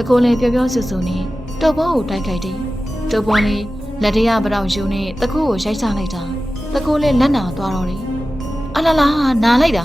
တကိုးလေးပြောပြောဆူဆူနဲ့တုပ်ပေါ်ကိုတိုက်ခိုက်တယ်တုပ်ပေါ်လေးလက်တရပတောက်ယူနဲ့တကိုးကိုရိုက်ချလိုက်တာတကိုးလေးလက်နာသွားတော့တယ်အလာလာနာလိုက်တာ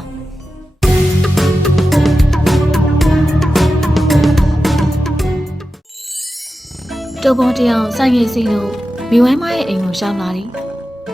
တုပ်ပေါ်တယောက်ဆိုင်ငယ်စီလို့မိဝိုင်းမရဲ့အိမ်ကိုရှောင်းလာတယ်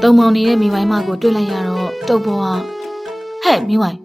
တုံမောင်နေတဲ့မိဝိုင်းမကိုတွေ့လိုက်ရတော့တုပ်ပေါ်ကဟဲ့မိဝိုင်း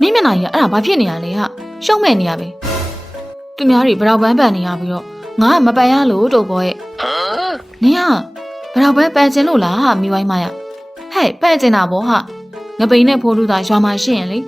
မင်းမျက်နှာကြီးကအဲ့ဒါဘာဖြစ်နေရလဲဟာရှုံးမဲ့နေရပဲ သူများတွေဘရောက်ပန်းပန်နေရပြီးတော့ငါကမပန်ရလို့တုပ်ပေါ်ရဲ့နင်ကဘရောက်ပန်းပန်ခြင်းလို့လားဟာမိဝိုင်းမရဟဲ့ပန်ခြင်းတာဗောဟာငပိန်နဲ့ဖိုးထူးသာရွာမှာရှိရင်လေ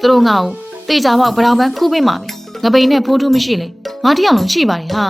သူတို့ငါ့ကိုတေချာပေါက်ဘရောက်ပန်းခုပေးမှာပဲငပိန်နဲ့ဖိုးထူးမရှိလေငါတယောက်လုံးရှိပါတယ်ဟာ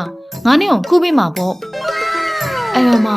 ငါနဲ့အောင်ခုပေးမှာပေါ့အဲ့တော့မှ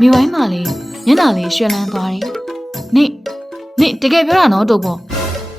မိဝိုင်းမလေးမျက်နှာလေးရွှဲလန်းသွားတယ်နေနေတကယ်ပြောတာနော်တုပ်ပေါ်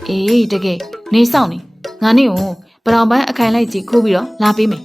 အေးတကယ်နေဆောင်နေငါနေကို ပရောင်ပန်းအခိုင်လိုက်ကြည့်ခိုးပြီးတော့လာပေးမယ်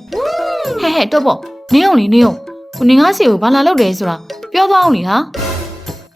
ဟဲ့ဟဲ့တော့ပေါ့နေအောင်လေနေအောင်ကိုနေငါစီကိုဘာလာလုပ်တယ်ဆိုတာပြောသွားအောင်လေဟာ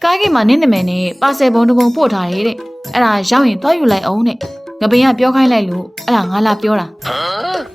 ကားကိမှာနင်းနမယ်နဲ့ပါဆယ်ပုံတစ်ပုံပို့ထားတယ်တဲ့အဲ့ဒါရောက်ရင်သွားယူလိုက်အောင်တဲ့ငပင်ကပြောခိုင်းလိုက်လို့အဲ့ဒါငါလာပြောတာ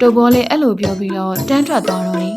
တုပ်ပေါ်လေအဲ့လိုပြောပြီးတော့တန်းထွက်သွားတော့တယ်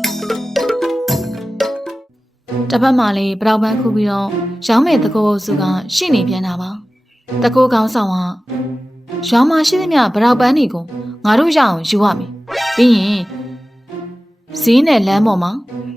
တစ်ပတ်မှလည်းပရောင်ပန်းခုပြီးတော့ရောင်းမဲ့တကောစုကရှိနေပြန်တာပါတကောကောင်းဆောင်ကရွာမှာရှိသမျှဗရောက်ပန်းတွေကို ငါတို့ရအောင်ယူရမယ်။ပြီးရင်ဈေးနဲ့လမ်းပေါ်မှာ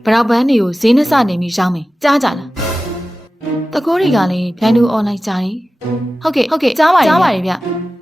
ဗရောက်ပန်းတွေကိုဈေးနှစနေပြီးရောင်းမယ်။ကြားကြလား။တကိုးတွေကလည်းဖြိုင်းတူအွန်လိုင်းကြားတယ်။ဟုတ်ကဲ့ဟုတ်ကဲ့ကြားပါတယ်ကြားပါတယ်ဗျ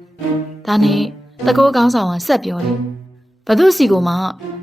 ။ဒါနဲ့တကိုးကောင်းဆောင်ကဆက်ပြောတယ်။ဘသူစီကိုမှ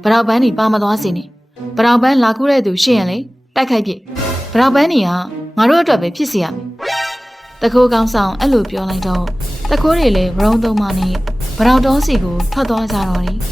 ဗရောက်ပန်းတွေပါမသွားစေနဲ့။ဗရောက်ပန်းလာခုတဲ့သူရှိရင်လေတိုက်ခိုက်ပြစ်။ဗရောက်ပန်းတွေကငါတို့အတွက်ပဲဖြစ်စေရမယ်။တကိုးကောင်းဆောင်အဲ့လိုပြောလိုက်တော့တခိုးတွေလည်းဝရုံသုံးမနဲ့ ဗရောက်တော်စီကိုထွက်သွားကြတော့တယ်။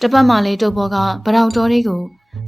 တစ်ပတ်မှလည်းတုပ်ဘောကဗရောက်တော်တွေကို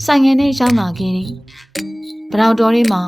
ဆိုင်ငယ်နဲ့ရောက်လာခဲ့တယ်။ဗရောက်တော်တွေမှာ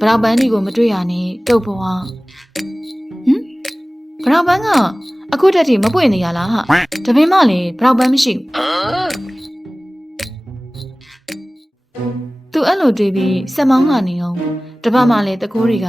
ဗရောက်ပန်းတွေကိုမတွေ့ရနဲ့တုပ်ဘောကဟမ်ဗရောက်ပန်းကအခုတက်ထိမပွင့်နေရလားဟာ။တပင်းမလည်းဗရောက်ပန်းမရှိဘူး။သူအဲ့လိုတွေးပြီးစက်မောင်းလာနေအောင်တစ်ပတ်မှလည်းတကိုးတွေက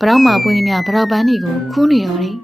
ဗရောက်မှာပွင့်နေမြဗရောက်ပန်းတွေကိုခူးနေရော်တယ်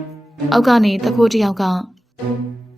။အောက်ကနေတခိုးတစ်ယောက်က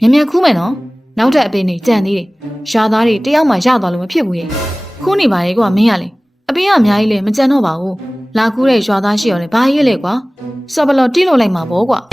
မြင်မြခူးမယ်နော်။နောက်ထပ်အပင်တွေကြံသေးတယ်။ရှာသားတွေတယောက်မှရသွားလို့မဖြစ်ဘူးရဲ့။ခူးနေပါလေကွာမင်းရလေ။အပင်ကအများကြီးလေမကြံတော့ပါဘူး။လာခူးတဲ့ရွာသားရှိရောလေဘာရေးလဲကွာ။စော်ဘလော်တိလို့လိုက်မှာပေါ့ကွာ။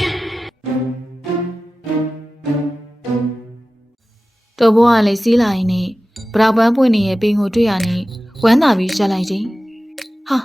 တော်ဘောကလည်းစီးလာရင်နဲ့ဗရောက်ပန်းပွင့်နေရဲ့ပင်ကိုတွေ့ရနေဝမ်းသာပြီးရှက်လိုက်ခြင်း။ဟာ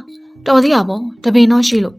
တော်သေးရပေါ့တပင်တော့ရှိလို့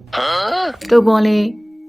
တုပ်ပေါ်လေ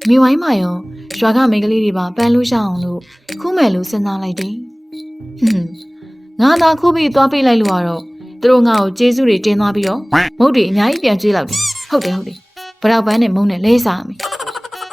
မိဝိုင်းမယောရွာကမိန်းကလေးတွေပါပန်းလို့ရအောင်လို့ခူးမယ်လို့စဉ်းစားလိုက်တယ်ဟွန်းငါသာခူးပြီးသွားပေးလိုက်လို့ကတော့သူတို့ငါ့ကိုကျေးဇူးတွေတင်သွားပြီးတော့မုတ်တွေအများကြီးပြန်ကျွေးလောက်တယ်ဟုတ်တယ်ဟုတ်တယ်ဗရောက်ပန်းနဲ့မုံနဲ့လဲစားမယ်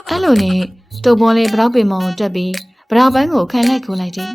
အဲ့လိုနဲ့တုပ်ပေါ်လေဗရောက်ပင်မောင်ကိုတက်ပြီးဗရောက်ပန်းကိုခံလိုက်ခိုးလိုက်တယ်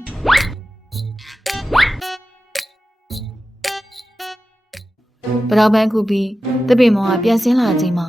ဗရောက်ပန်းခုပြီးတပင်မောင်ကပြန်ဆင်းလာချိန်မှာ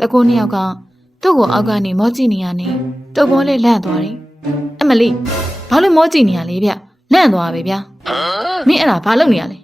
တကိုးနှစ်ယောက်ကသူ့ကိုအောက်ကနေမောကြည့်နေရနေတုပ်ပေါ်လေးလန့်သွားတယ်။အမလီဘာလို့မောကြည့်နေရလဲဗျ။လန့်သွားပဲဗျာ။မင်းအဲ့ဒါဘာလုပ်နေရလဲ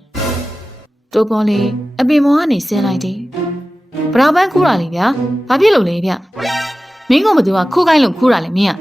။တုပ်ပေါ်လေးအပင်မောကနေဆင်းလိုက်တယ်။ဗရာပန်းခူးတာလေဗျာ။ဘာဖြစ်လို့လဲဗျ။မင်းကမသူကခိုးကိုင်းလို့ခူးတာလေမင်းက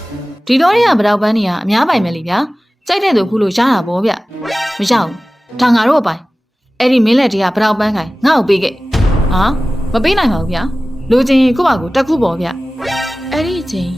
။ဒီတော့တွေကဗရာပန်းတွေကအများပိုင်ပဲလေဗျာ။ကြိုက်တဲ့သူခူးလို့ရတာပေါ့ဗျ။မရဘူး။ဒါငါတို့အပိုင်။ အဲ့ဒီမင်းလက်တွေကဗရာပန်းခိုင်ငါ့ကိုပေးခဲ့။ဟာမပေးနိုင်ပါဘူးဗျာ။လူချင်းကိုယ့်ဘာကိုတက်ခုပေါ်ဗျအဲ့ဒီအချိန်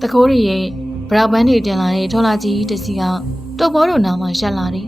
တခိုးရီရဲ့ဘရောက်ပန်းတွေတင်လာတဲ့ထော်လာကြီးတစ်စီကတုတ်ဘောတို့နားမှာရက်လာတယ်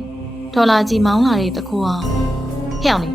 ထော်လာကြီးမောင်းလာတဲ့တခိုးဟာဟဲ့အောင်လေ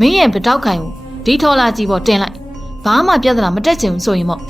မင်းရဲ့ဗတောက်ခိုင်ကိုဒီထော်လာကြီးပေါ်တင်လိုက်ဘာမှပြဿနာမတက်ချင်ဘူးဆိုရင်ပေါ့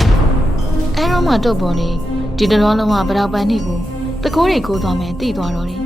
အဲ့တော့မှတုတ်ဘောနေဒီတတော်လုံးကဗရောက်ပန်းတွေကိုတခိုးတွေကိုသွားမယ်တိသွားတော့တယ်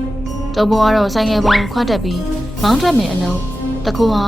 တုတ်ဘောကတော့ဆိုင်ငယ်ပေါ်ခွတ်တက်ပြီးမောင်းထွက်မယ်အလုံးတခိုးဟာ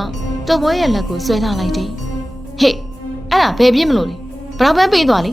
တုတ်ဘောရဲ့လက်ကိုဆွဲထားလိုက်တယ်ဟေ့အဲ့ဒါဘယ်ပြစ်မလို့လဲဘရောက်ပန်းပေးသွားလေ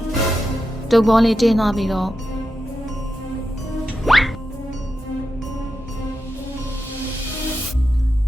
တုပ်ပေါ်လေးတင်းသွားပြီးတော့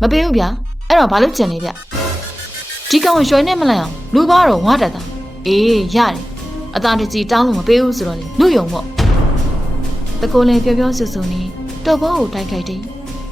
မပေးဘူးဗျာအဲ့တော့ဘာလို့ကြံနေဗျဒီကောင်ရွှဲနဲ့မလိုက်အောင်လူပါတော့ဝါတတ်တာအေးရတယ်အသားတကြီးတောင်းလို့မပေးဘူးဆိုတော့လေလူယုံပေါ့တကိုယ်လေးပြောပြောဆူဆူနေ တုပ်ပေါ်ကိုတိုက်ခိုက်တယ်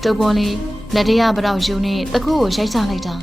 တုပ်ပေါ်လေးလက်တရပတော့ယူနေတကူကိုရိုက်ချလိုက်တာ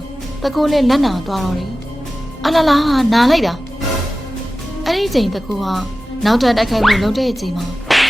တကိုယ်လေးလက်နာသွားတော့တယ်အလာလာနားလိုက်တာအဲ့ဒီချိန်တကူဟာနောက်ထပ်တိုက်ခိုက်ဖို့လုပ်တဲ့အချိန်မှာ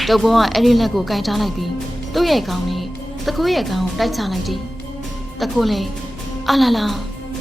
တုပ်ဘောကအဲ့ဒီလက်ကိုကင်ထားလိုက်ပြီးသူ့ရဲ့ခေါင်းနဲ့တကူရဲ့ခေါင်းကိုတိုက်ချလိုက်တယ်တကူလည်းအလာလာ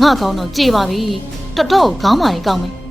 ငါခေါင်းတော့ကြေပါပြီတော်တော်ခေါင်းမာနေကောင်းမယ်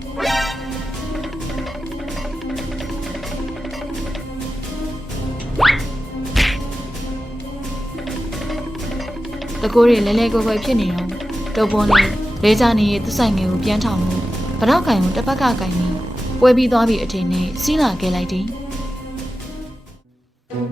တကိုးတွေလဲလဲကွယ်ကွယ်ဖြစ်နေတော့တုပ်ပေါ်လေးလဲကြနေရဲ့သူဆိုင်ငယ်ကိုပြန်ထောင်လို့ဗတော့ကင်ကိုတစ်ဖက်ကကင်ပြီးပွဲပြီးသွားပြီအထင်နဲ့စီးလာခဲ့လိုက်တယ်။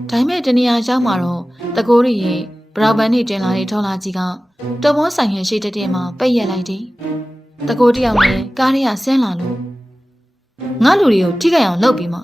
ဒါပေမဲ့တနေရာရောက်မှာတော့တကိုးတွေရဲ့ဘရောက်ပန်းနေတင်လာတဲ့ထော်လာကြီးကတုပ်ပေါ်ဆိုင်ငယ်ရှိတဲ့တဲ့မှာပိတ်ရက်လိုက်တယ်။တကိုးတယောက်နဲ့ကားတွေကဆင်းလာလို့ငါလူတွေကိုထိခိုက်အောင်လုပ်ပြီးမှ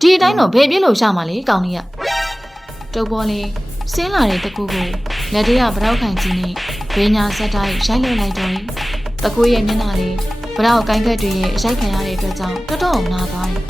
ဒီအတိုင်းတော့ဘယ်ပြစ်လို့ရှာမှာလဲကောင်းကြီးကတုပ်ပေါ်လေး ဆင်းလာတဲ့တကူကိုလက်တရဗရောက်ခိုင်ကြီးနဲ့ဘေးညာဆက်တိုင်းရိုက်လွှတ်လိုက်တော့တယ်။တကူရဲ့မျက်နှာလေးဗရောက်ကိုင်းခက်တွေရဲ့အရိုက်ခံရတဲ့အတွက်ကြောင့်တော်တော်နာသွားတယ်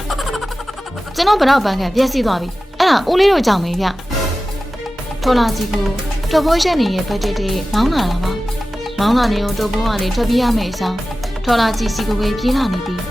။ကျွန်တော်ဗရောက်ပန်းကပြက်စီးသွားပြီ။အဲ့ဒါဦးလေးတို့ကြောင့်ပဲဗျ။ထော်လာကြီးကိုတော်ဖိုးရက်နေရဲ့ဘတ်တက်တဲ့မောင်းလာတာပါ။မောင်းလာနေတော့တော်ဖိုးကလည်းထွက်ပြေးရမယ့်အစားထော်လာကြီးစီကိုပဲပြေးလာနေပြီး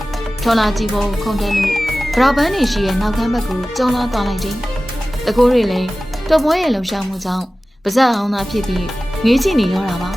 ထော်လာကြီးကိုခုန်တယ်လို့ဗရောက်ပန်းနေရှိရဲ့နောက်ကမ်းဘက်ကိုကျော်လာသွားလိုက်တယ်။တကူတွေလည်း တော်ဖိုးရဲ့လှုပ်ရှားမှုကြောင့်ပါဇက်အောင်သာဖြစ်ပြီးငေးချင်နေရောတာပါ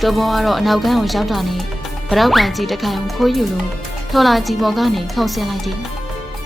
တော်ဘောကတော့အနောက်ကန်းကိုရောက်တာနဲ့ဗရောက်ကန်ကြီးတစ်ခိုင်ကိုခိုးယူလို့ထော်လာကြီးပေါ်ကနေခုန်ဆင်းလိုက်တယ်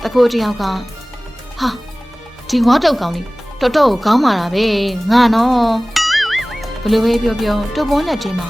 တခိုးတယောက်ကဟာဒီငွားတုတ်ကောင်လေးတော်တော်ကိုကောင်းမာတာပဲငါနော်ဘလို့ပဲပြောပြောတော်ဘောလက်ထဲမှာ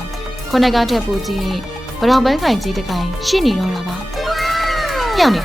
ခုနကထက်ပူကြီးနဲ့ဗရောက်ပန်းခိုင်ကြီးတစ်ခိုင်ရှိနေတော့တာပါညောင်နေ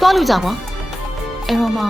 သွားလို့ကြကွာအဲ့တော့မှ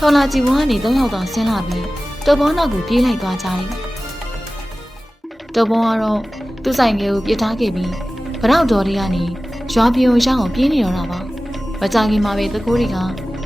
ထော်လာကြီးဘွားကနေသုံးယောက်သာဆင်းလာပြီးတော်ဘောနောက်ကိုပြေးလိုက်သွားကြတယ်။တော်ဘောကတော့သူ့ဆိုင်ငယ်ကိုပြစ်ထားခဲ့ပြီးဗရောက်တော်တွေကနေရွာပြုံရောက်အောင်ပြေးနေတော့တာပါ။မကြခင်မှာပဲတကိုးတွေက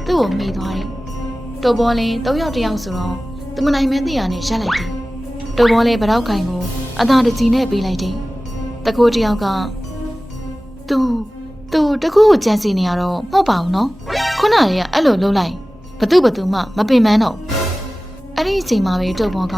သူ့ကိုမိသွားတယ်။တော်ဘောလည်း၃ယောက်တစ်ယောက်ဆိုတော့သူမနိုင်မဲသိရနဲ့ရက်လိုက်တယ်။တော်ဘောလည်းဗရောက်ခိုင်ကိုအသာတကြီးနဲ့ပေးလိုက်တယ်။တကိုးတစ်ယောက်ကသူသူတကူကိုကြံစီနေရတော့မဟုတ်ပါဘူးနော်။ခုနကအဲ့လိုလုပ်လိုက် ဘသူဘသူမှမပင်ပန်းတော့ဘူး။အဲ့ဒီအချိန်မှာပဲတုတ်ဘောက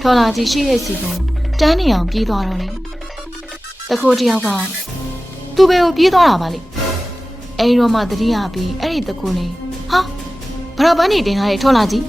ထော်လာကြီးရှိရဲ့စီကိုတန်းနေအောင်ပြေးသွားတော့တယ်။တခိုးတယောက်ကသူ့ဘယ်ကိုပြေးသွားတာပါလိ။အဲဒီတော့မှတတိယပြီးအဲ့ဒီတခိုးလေးဟာဘရပန်းနေတင်ထားတဲ့ထော်လာကြီး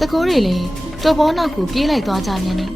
တခိုးတွေလည်းတုတ်ဘောနောက်ကိုပြေးလိုက်သွားကြပြန်တယ်။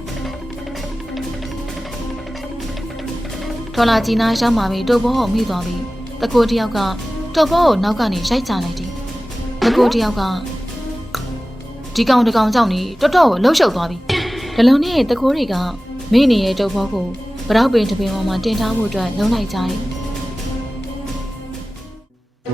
ထော်လာကြီးနားရောက်မှပဲတုတ်ဘောကိုမိသွားပြီးတခိုးတယောက်ကတုတ်ဘောကိုနောက်ကနေရိုက်ချလိုက်တယ်။ တခိုးတယောက်ကဒီကောင်တကောင်ကြောင့်နေတော်တော်ကိုလှုပ်ရှုပ်သွားပြီဒလုံနဲ့တကိုးတွေကမိနေရဲ့တုပ်ဘောကိုဗရောက်ပင်တပင်ပေါ်မှာတင်ထားဖို့အတွက်လုံလိုက်ကြတယ်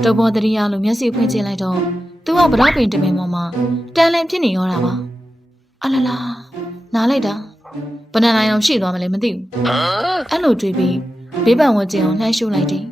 တုပ်ဘောတရိယာလိုမျက်စိဖွင့်ကြည့်လိုက်တော့သူကဗရောက်ပင်တပင်ပေါ်မှာတန်လန်ဖြစ်နေရောတာပါအလလာနားလိုက်တာဘယ်နှနိုင်အောင်ရှိသွားမလဲမသိဘူးအဲ့လိုတွေးပြီးဘေးပံဝန်းကျင်ကိုလှမ်းရှုလိုက်တယ်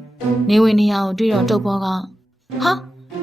နေဝင်နေရအောင်တွေ့တော့တုပ်ဘောကဟာ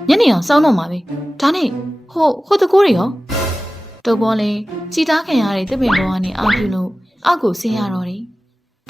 ညနေအောင်စောင်းတော့မှာပဲဒါနဲ့ဟိုဟိုတကိုးတွေရောတုပ်ပေါ်လေးကြည်တားခံရတဲ့တပင်ပေါ်ကနေအာပြူလို့အောက်ကိုဆင်းရတော့တယ်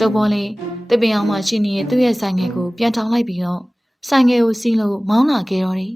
တုပ်ပေါ်လေးတပင်အောင်မှရှိနေတဲ့သူ့ရဲ့ဆိုင်ငယ်ကိုပြန်ထောင်လိုက်ပြီးတော့ဆိုင်ငယ်ကိုစီးလို့မောင်းလာခဲ့တော့တယ်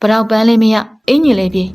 ပရောက်ပန်းလေးမရအင်းကြီးလေးပြေး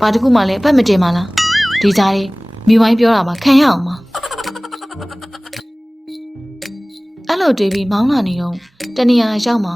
ဘာတခုမှလည်းအဖက်မတင်ပါလားဒီကြားလေးမိဝိုင်းပြောတာပါခံရအောင်ပါအဲ့လိုတွေးပြီးမောင်းလာနေတော့တနေရာရောက်မှ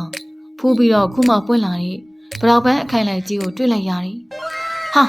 ဖူးပြီးတော့ခုမှပွင့်လာတဲ့ဘရောက်ပန်းအခိုင်လိုက်ကြီးကိုတွေ့လိုက်ရတယ်။ဟာ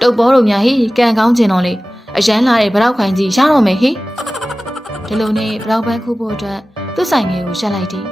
တုပ်ဘောတို့များဟိကန်ကောင်းကျင်တော့လေအရန်လာတဲ့ဘရောက်ခိုင်ကြီးရတော့မယ်ဟိဒီလိုနဲ့ဘရောက်ပန်းခုဖို့အတွက်သူ့ဆိုင်ငယ်ကိုရက်လိုက်တယ်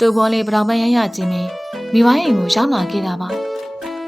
တုပ်ဘောလေးဘရောက်ပန်းရရချင်းမင်းမိဝိုင်းအိမ်ကိုရောက်လာခဲ့တာပါ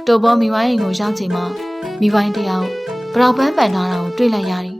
တုပ်ဘောမိဝိုင်းအိမ်ကိုရောက်ချိန်မှာမိဝိုင်းတယောက်ဘရောက်ပန်းပန်ထားတာကိုတွေ့လိုက်ရတယ်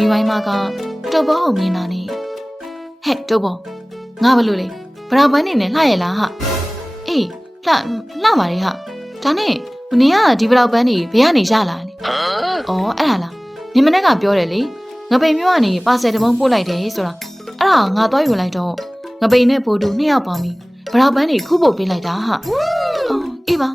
မိဝိုင်းမကတုပ်ဘောကိုမြင်တာနဲ့ဟဲ့တုပ်ဘောငါဘလို့လဲဘရောက်ပန်းနေနဲ့လှရလားဟာအေးလှလှပါလေဟာဒါနဲ့မင်းကဒီဘရောက်ပန်းနေဘယ်ကနေရလာလဲအော်အဲ့ဒါလားနေမနေ့ကပြောတယ်လေငပိန်မျိုးကနေပါဆယ်တပုံးပို့လိုက်တယ်ဆိုတာအဲ့ဒါငါသွားယူလိုက်တော့ငပိန်နဲ့ပို့တူနှစ်ယောက်ပေါင်းပြီးဘရောက်ပန်းနေခုပို့ပေးလိုက်တာဟာအော်အေးပါ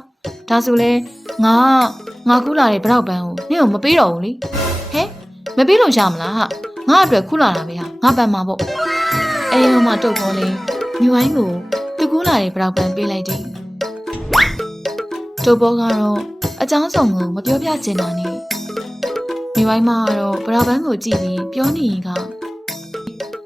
ဒါဆိုလဲငါငါခုလာတဲ့ဘရောက်ပန်းကိုနင့်ကိုမပေးတော့ဘူးလေဟဲ မပေးလို့ရမလားဟာငါအတွက်ခုလာတာပဲဟာငါပန်မှာပေါ့အဲရောမှတုတ်ပေါ်လေးမြူဝိုင်းကိုသူကူလာတဲ့ဘရောက်ပန်းပေးလိုက်တယ်တုတ်ပေါ်ကတော့အချောင်းဆောင်ကိုမပြောပြချင်တာနဲ့မြူဝိုင်းမကတော့ဘရောက်ပန်းကိုကြည့်ပြီးပြောနေရင်က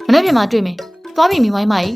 မနေ့ပြန်မှတွေ့မယ်သွားပြီမိဝိုင်းမကြီး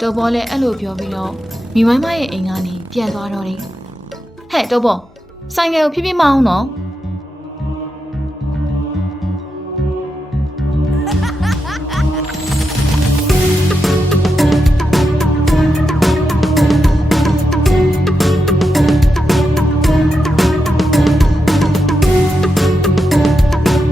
တုတ်ပေါ်လည်းအဲ့လိုပြောပြီးတော့မိဝိုင်းမရဲ့အိမ်ကနေပြန်သွားတော့တယ်ဟဲ့တုတ်ပေါ်ဆိုင်ကယ်ကိုဖြည်းဖြည်းမအောင်နော်